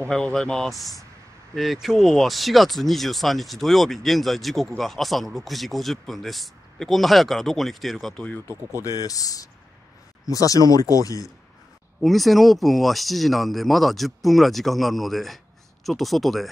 おはようございます。えー今日は4月23日土曜日、現在時刻が朝の6時50分です。でこんな早くからどこに来ているかというと、ここです。武蔵野森コーヒー。お店のオープンは7時なんで、まだ10分ぐらい時間があるので、ちょっと外で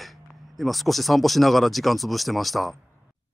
今少し散歩しながら時間潰してました。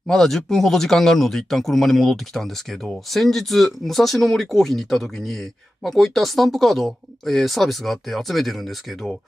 まだ10分ほど時間があるので一旦車に戻ってきたんですけど、先日、武蔵野森コーヒーに行った時に、まあこういったスタンプカード、えーサービスがあって集めてるんですけど、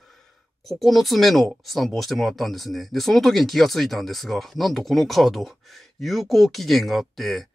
9つ目のスタンプをしてもらったんですね。で、その時に気がついたんですが、なんとこのカード、有効期限があって、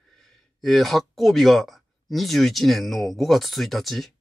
えー発行日が21年の5月1日。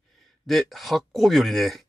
で、発行日よりね、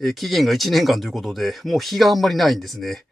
えー期限が1年間ということで、もう日があんまりないんですね。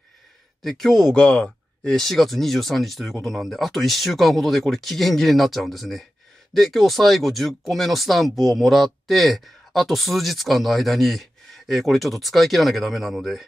で、今日が、えー4月23日ということなんで、あと1週間ほどでこれ期限切れになっちゃうんですね。で、今日最後10個目のスタンプをもらって、あと数日間の間に、えーこれちょっと使い切らなきゃダメなので、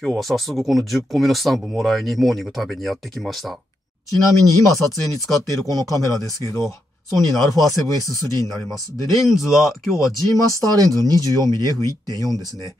今日は早速この10個目のスタンプもらいにモーニング食べにやってきました。ちなみに今撮影に使っているこのカメラですけど、ソニーの α7S3 になります。で、レンズは今日は G マスターレンズの 24mmF1.4 ですね。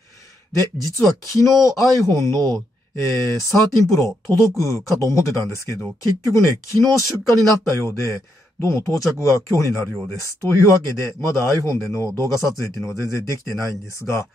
で、実は昨日 iPhone の、えー、13 Pro 届くかと思ってたんですけど、結局ね、昨日出荷になったようで、どうも到着が今日になるようです。というわけで、まだ iPhone での動画撮影っていうのが全然できてないんですが、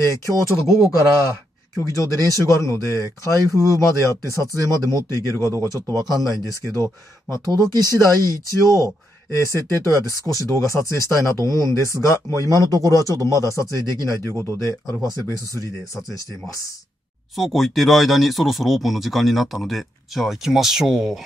えー今日ちょっと午後から競技場で練習があるので、開封までやって撮影まで持っていけるかどうかちょっとわかんないんですけど、まあ、届き次第一応、えー設定とやって少し動画撮影したいなと思うんですが、もう今のところはちょっとまだ撮影できないということで、α7S3 で撮影しています。そうこう言ってる間にそろそろオープンの時間になったので、じゃあ行きましょう。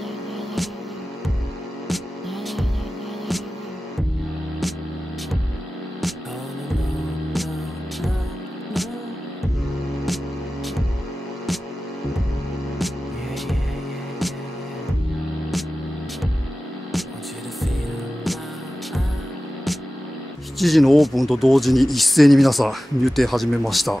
7時のオープンと同時に一斉に皆さん入店始めました。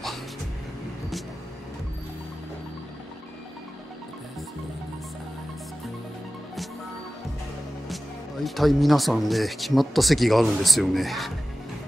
大体皆さんね、決まった席があるんですよね。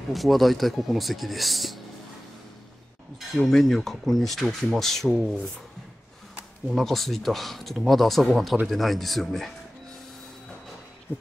僕は大体ここの席です。一応メニューを確認しておきましょう。お腹すいた。ちょっとまだ朝ごはん食べてないんですよね。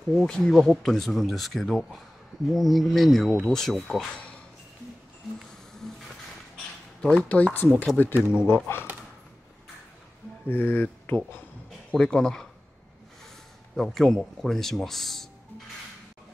コーヒーはホットにするんですけど、モーニングメニューをどうしようか。だいたいいつも食べてるのが、えーっと、これかな。いや今日もこれにします。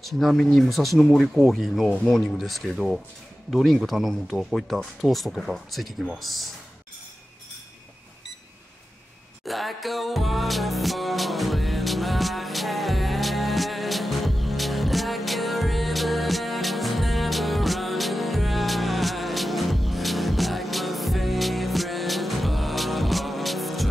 ちなみに武蔵野森コーヒーのモーニングですけど、ドリンク頼むとこういったトーストとかついてきます。Like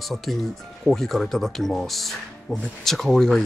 は先にコーヒーからいただきます。めっちゃ香りがいい。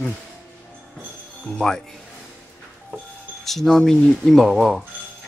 うん。うまい。ちなみに今は、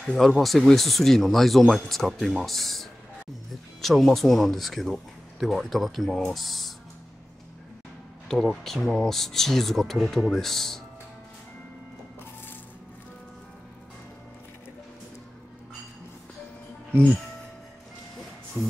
α7S3 の内蔵マイク使っています。めっちゃうまそうなんですけど。では、いただきます。いただきます。チーズがトロトロです。うん。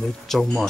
めっちゃうまい。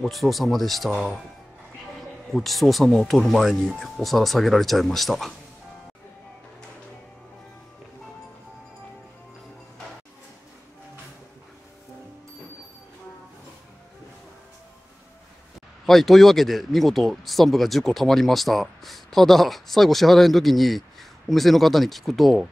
ごちそうさまでした。ごちそうさまを取る前にお皿下げられちゃいました。はい。というわけで、見事、スタンプが10個貯まりました。ただ、最後支払いの時に、お店の方に聞くと、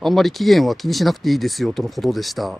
あんまり期限は気にしなくていいですよとのことでした。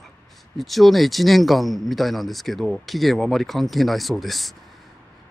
一応ね、1年間みたいなんですけど、期限はあまり関係ないそうです。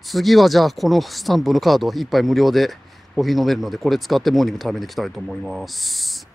次はじゃあ、このスタンプのカード1杯無料でコーヒー飲めるので、これ使ってモーニング食べに行きたいと思います。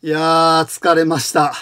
いやー、疲れました。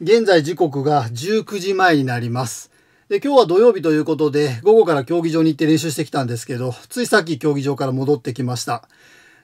現在時刻が19時前になります。で、今日は土曜日ということで、午後から競技場に行って練習してきたんですけど、ついさっき競技場から戻ってきました。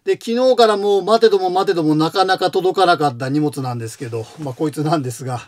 で、昨日からもう待てども待てどもなかなか届かなかった荷物なんですけど、まあこいつなんですが、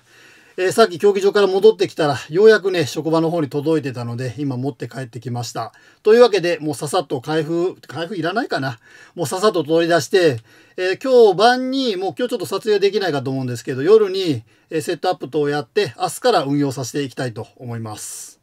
えーさっき競技場から戻ってきたら、ようやくね、職場の方に届いてたので、今持って帰ってきました。というわけで、もうささっと開封、開封いらないかなもうささっと取り出して、えー今日晩に、もう今日ちょっと撮影できないかと思うんですけど、夜に、えーセットアップ等をやって、明日から運用させていきたいと思います。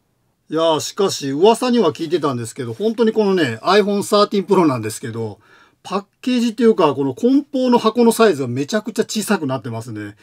いやー、しかし、噂には聞いてたんですけど、本当にこのね、iPhone 13 Pro なんですけど、パッケージっていうか、この梱包の箱のサイズがめちゃくちゃ小さくなってますね。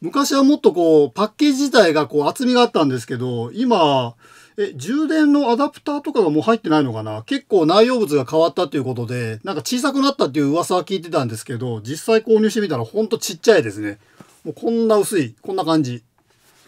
昔はもっとこう、パッケージ自体がこう厚みがあったんですけど、今、え、充電のアダプターとかがもう入ってないのかな？結構内容物が変わったっていうことで、なんか小さくなったっていう噂は聞いてたんですけど、実際購入してみたらほんとちっちゃいですね。もうこんな薄い、こんな感じ。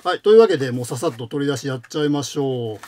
はい。というわけで、もうささっと取り出しやっちゃいましょう。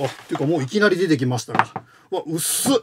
あ、っていうかもういきなり出てきましたが。わ、薄っ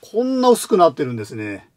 こんな薄くなってるんですね。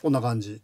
こんな感じ。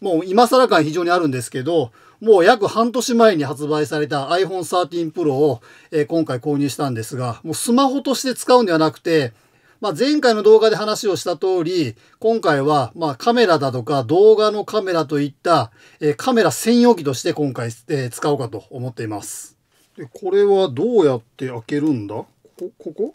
もう今更感非常にあるんですけど、もう約半年前に発売された iPhone 13 Pro を、えー今回購入したんですが、もうスマホとして使うんではなくて、まあ、前回の動画で話をした通り、今回はまカメラだとか動画のカメラといった、えカメラ専用機として今回、え使おうかと思っています。で、これはどうやって開けるんだ？ここここ？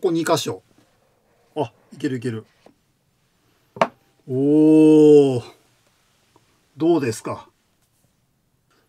こ2箇所。あ、いけるいける。おー。どうですか？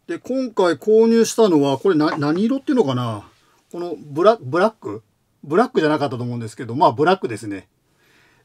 で、今回購入したのは、これな、何色っていうのかな？このブラブラック？ブラックじゃなかったと思うんですけど、まあブラックですね。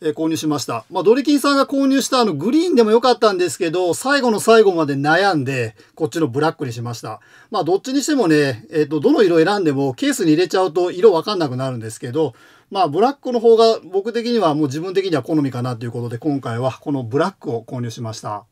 え購入しました。まあドリキンさんが購入したあのグリーンでもよかったんですけど、最後の最後まで悩んで、こっちのブラックにしました。まあどっちにしてもね、えっ、と、どの色選んでもケースに入れちゃうと色わかんなくなるんですけど、まあブラックの方が僕的にはもう自分的には好みかなということで、今回はこのブラックを購入しました。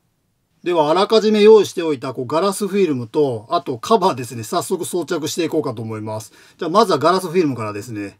では、あらかじめ用意しておいたこうガラスフィルムと、あとカバーですね、早速装着していこうかと思います。じゃあ、まずはガラスフィルムからですね。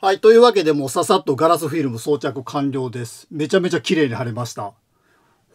はい。というわけでもうささっとガラスフィルム装着完了です。めちゃめちゃ綺麗に貼れました。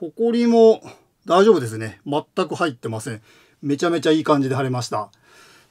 ホコリも大丈夫ですね。全く入ってません。めちゃめちゃいい感じで貼れました。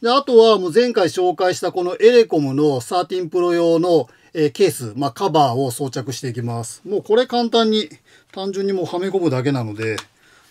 で、あとはもう前回紹介したこのエレコムの13 Pro 用の、えケース、まあカバーを装着していきます。もうこれ簡単に、単純にもうはめ込むだけなので、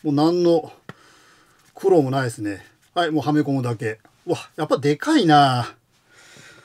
もう何の苦労もないですね。はい、もうはめ込むだけ。うわ、やっぱでかいなぁ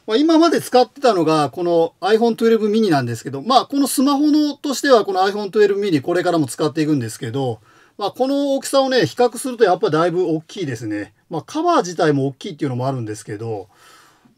まあ、今まで使ってたのがこの iPhone 12 mini なんですけど、まあこのスマホのとしてはこの iPhone 12 mini これからも使っていくんですけど、まあこの大きさをね、比較するとやっぱだいぶ大きいですね。まあカバー自体も大きいっていうのもあるんですけど、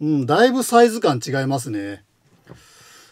うん、だいぶサイズ感違いますね。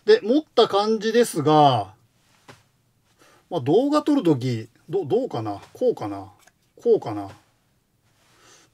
で、持った感じですが、まあ動画撮るとき、ど、どうかな？こうかな？こうかな？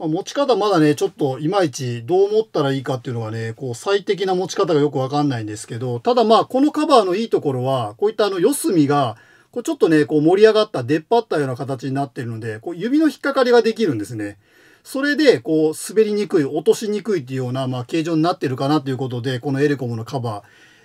まあ持ち方まだね、ちょっといまいちどう思ったらいいかっていうのがね、こう最適な持ち方がよくわかんないんですけど、ただまあこのカバーのいいところは、こういったあの四隅が、こうちょっとね、こう盛り上がった出っ張ったような形になってるので、こう指の引っかかりができるんですね。それで、こう滑りにくい、落としにくいっていうような、まあ形状になってるかなということで、このエレコムのカバー、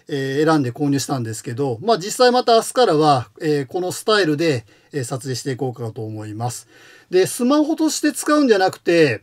えー選んで購入したんですけど、まあ実際また明日からは、えーこのスタイルで、えー撮影していこうかと思います。で、スマホとして使うんじゃなくて、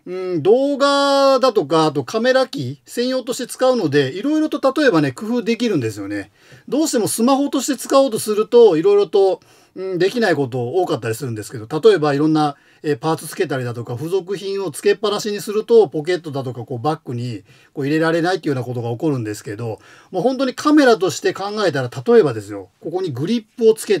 うん、動画だとか、あとカメラ機専用として使うので、いろいろと例えばね、工夫できるんですよね。どうしてもスマホとして使おうとすると、いろいろと、うん、できないこと多かったりするんですけど、例えばいろんな、えパーツつけたりだとか、付属品をつけっぱなしにすると、ポケットだとか、こうバッグにこう入れられないっていうようなことが起こるんですけど、もう本当にカメラとして考えたら、例えばですよ、ここにグリップをつけ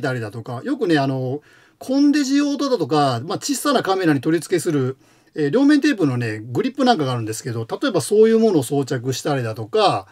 たりだとか、よくね、あの、コンデジ用だとか、まあ、小さなカメラに取り付けする、えー両面テープのね、グリップなんかがあるんですけど、例えばそういうものを装着したりだとか、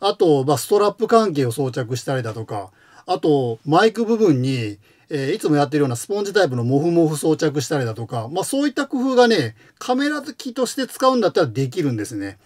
あと、まあ、ストラップ関係を装着したりだとか、あと、マイク部分に、えーいつもやってるようなスポンジタイプのモフモフ装着したりだとか、まあそういった工夫がね、カメラ機として使うんだったらできるんですね。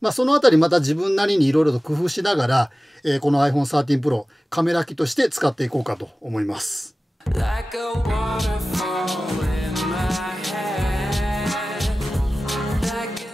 まあそのあたりまた自分なりにいろいろと工夫しながら、えーこの iPhone 13 Pro カメラ機として使っていこうかと思います。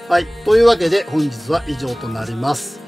はい。というわけで本日は以上となります。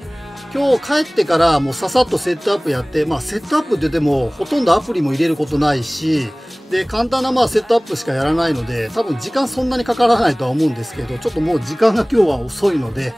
今日帰ってからもうささっとセットアップやって、まあセットアップって言ってもほとんどアプリも入れることないし、で、簡単なまあセットアップしかやらないので、多分時間そんなにかからないとは思うんですけど、ちょっともう時間が今日は遅いので、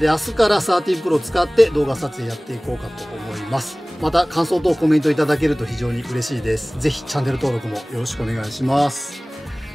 で、明日から13 Pro 使って動画撮影やっていこうかと思います。また感想等コメントいただけると非常に嬉しいです。ぜひチャンネル登録もよろしくお願いします。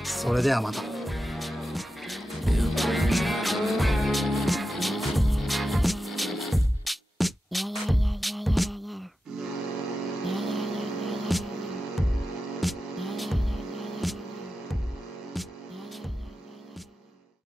それではまた。